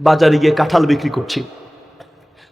বাজারে গিয়ে কাঁঠাল বিক্রি করছি।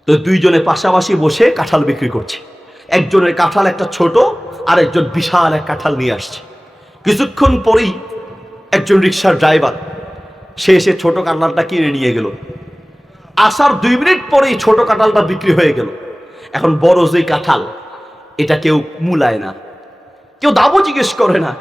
তো দুইজনে পাশাপাশি বসে কাঁঠাল বিক্রি করছি। একজনের কাঁঠাল একটা ছোট আর একজন বিশাল এক কাঁঠাল নিয়ে আসছে। কিছুক্ষণ পরেই একজন রিক্সার ড্রাইভার, সে এসে ছোট কাঁঠালটা কিনে নিয়ে গেল। আসার দুই মিনিট পরেই ছোট কাঁঠালটা বিক্রি হয়ে গেল। এখন বড় যে কাঁঠাল, এটা কেউ মূলায় না। কেউ দামও জিজ্ঞেস করে না।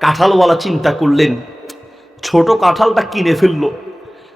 কাঁঠালওয়ালা চিন্তা করলেন, ছোট কাঁঠালটা কিনে ফেলল।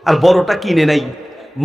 আর বড়টা কিনে নেই।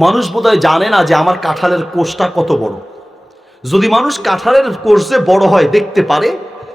মানুষ বোধহয় জানে না যে আমার কাঁঠালের কোষটা কত বড়। যদি মানুষ কাঁঠালের কোষ যে বড় হয় দেখতে পারে,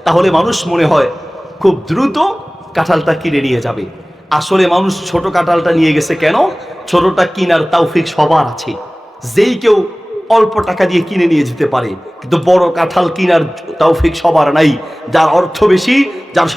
তাহলে মানুষ মনে হয় খুব দ্রুত কাঁঠালটা কিনে নিয়ে যাবে। আসলে মানুষ ছোট কাঁঠালটা নিয়ে গেছে কেন? ছোটটা কিনার তাও ফিক্স সবার আছে। যেই কেউ অল্প টাকা দিয়ে কিনে নিয়ে যেতে পারে। কিন্তু বড় কাঁঠাল কিনার তৌফিক সবার নাই। যার অর্থ বেশি, যার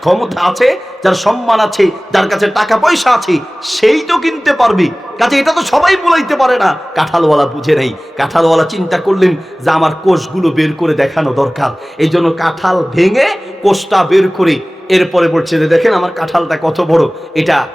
ক্ষমতা আছে, যার সম্মান আছে, যার কাছে টাকা পয়সা আছে, সেই তো কিনতে পারবে। কাজে এটা তো সবাই বলাইতে পারে না। কাঁঠালওয়ালা বুঝে নেই। কাঁঠালওয়ালা চিন্তা করলেন যে আমার কোষগুলো বের করে দেখানো দরকার। এই জন্য কাঁঠাল ভেঙে কোষটা বের করে এরপরে বলছে যে, দেখেন আমার কাঁঠালটা কত বড়। এটা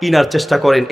কিনার চেষ্টা করেন।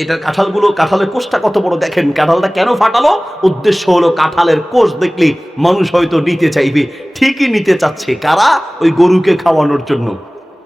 এটার কাঁঠালগুলো, কাঁঠালের কোষটা কত বড় দেখেন? কাঁঠালটা কেন ফাটালো? উদ্দেশ্য হলো কাঁঠালের কোষ দেখলে মানুষ হয়তো নিতে চাইবে। ঠিকই নিতে চাচ্ছে কারা? ওই গরুকে খাওয়ানোর জন্য।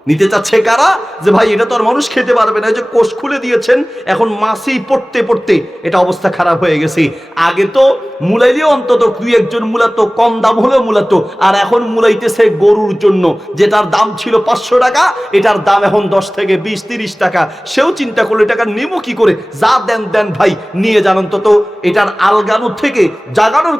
নিতে চাচ্ছে কারা? যে ভাই, এটা তো আর মানুষ খেতে পারবে না। যে কোষ খুলে দিয়েছেন, এখন মাসি পড়তে পড়তে এটা অবস্থা খারাপ হয়ে গেছে। আগে তো মুলাইলেও অন্তত দুই একজন মূলত, কম দাম হলেও মূলত। আর এখন মুলাইতেছে গরুর জন্য, যেটার দাম ছিল পাঁচশো টাকা, এটার দাম এখন দশ থেকে বিশ, তিরিশ টাকা। সেও চিন্তা করল টাকা নেব কি করে? যা দেন দেন ভাই, নিয়ে যান অন্তত। এটার আলগানোর থেকে, জাগানোর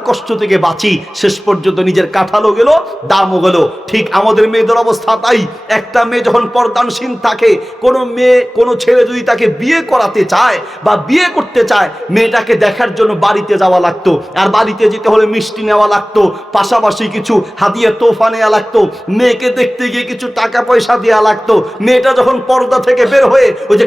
কষ্ট থেকে বাঁচি। শেষ পর্যন্ত নিজের কাঠালো গেল, দামও গেল। ঠিক আমাদের মেয়েদের অবস্থা তাই। একটা মেয়ে যখন পর্দানসীন থাকে, কোনো মেয়ে, কোনো ছেলে যদি তাকে বিয়ে করাতে চায় বা বিয়ে করতে চায়, মেয়েটাকে দেখার জন্য বাড়িতে যাওয়া লাগতো। আর বাড়িতে যেতে হলে মিষ্টি নেওয়া লাগতো, পাশাপাশি কিছু হাদিয়া তোফা নেওয়া লাগতো, মেয়েকে দেখতে গিয়ে কিছু টাকা পয়সা দেওয়া লাগতো। মেয়েটা যখন পর্দা থেকে বের হয়ে ওই যে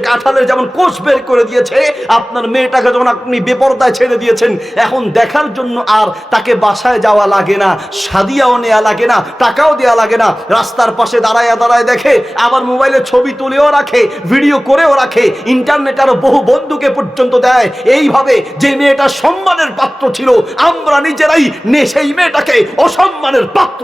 কাঁঠালের যেমন কোষ বের করে দিয়েছে, আপনার মেয়েটাকে যখন আপনি বেপরদায় ছেড়ে দিয়েছেন, এখন দেখার জন্য আর তাকে বাসায় যাওয়া লাগে না, সাদিয়াও নেওয়া লাগে না, টাকাও দেওয়া লাগে না। রাস্তার পাশে দাঁড়ায় দাঁড়ায় দেখে, আবার মোবাইলে ছবি তুলেও রাখে, ভিডিও করেও রাখে, ইন্টারনেট আরও বহু বন্ধুকে পর্যন্ত দেয়। এইভাবে যে মেয়েটা সম্মানের পাত্র ছিল আমরা নিজেরাই সেই মেয়েটাকে অসম্মানের পাত্র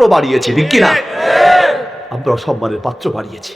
বাড়িয়েছি ঠিক কিনা? আমরা অসম্মানের পাত্র বাড়িয়েছি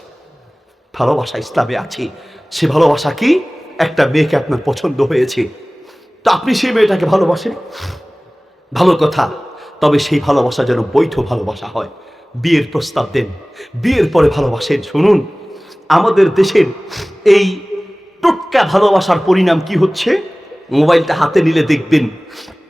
ভালোবাসা ইসলামে আছে। সে ভালোবাসা কি? একটা মেয়েকে আপনার পছন্দ হয়েছে। তো আপনি সেই মেয়েটাকে ভালোবাসেন? ভালো কথা। তবে সেই ভালোবাসা যেন বৈধ ভালোবাসা হয়। বিয়ের প্রস্তাব দেন। বিয়ের পরে ভালোবাসেন। শুনুন, আমাদের দেশের এই টোটকা ভালোবাসার পরিণাম কি হচ্ছে? মোবাইলটা হাতে নিলে দেখবেন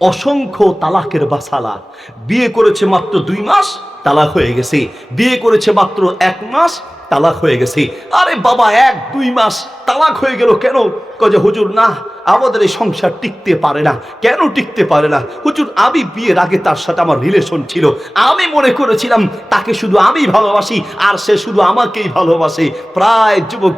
অসংখ্য তালাকের বাসালা বিয়ে করেছে মাত্র দুই মাস, তালাক হয়ে গেছে। বিয়ে করেছে মাত্র এক মাস, তালাক হয়ে গেছে। আরে বাবা, এক, দুই মাস, তালাক হয়ে গেল কেন? কয়ে হুজুর, না, আমাদের এই সংসার টিকতে পারে না। কেন টিকতে পারে না? হুজুর, আমি বিয়ের আগে তার সাথে আমার রিলেশন ছিল। আমি মনে করেছিলাম, তাকে শুধু আমি ভালোবাসি, আর সে শুধু আমাকেই ভালোবাসে। প্রায় যুবক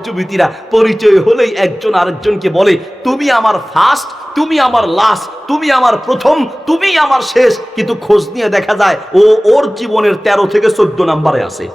যুবতীরা পরিচয় হলেই একজন আরেকজনকে বলে, তুমি আমার ফার্স্ট তুমি আমার লাশ তুমি আমার প্রথম তুমি আমার শেষ। কিন্তু খোঁজ নিয়ে দেখা যায় ও ওর জীবনের তেরো থেকে চোদ্দ নাম্বারে আছে।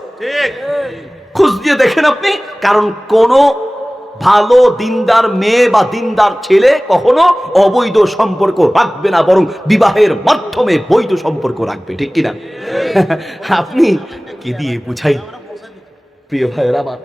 খোঁজ নিয়ে দেখেন আপনি কারণ কোন ভালো দিনদার মেয়ে বা দিনদার ছেলে কখনো অবৈধ সম্পর্ক রাখবে না বরং বিবাহের মাধ্যমে বৈধ সম্পর্ক রাখবে ঠিক কিনা? আপনি কি দিয়ে বুঝাই? প্রিয় ভাইয়ের আমার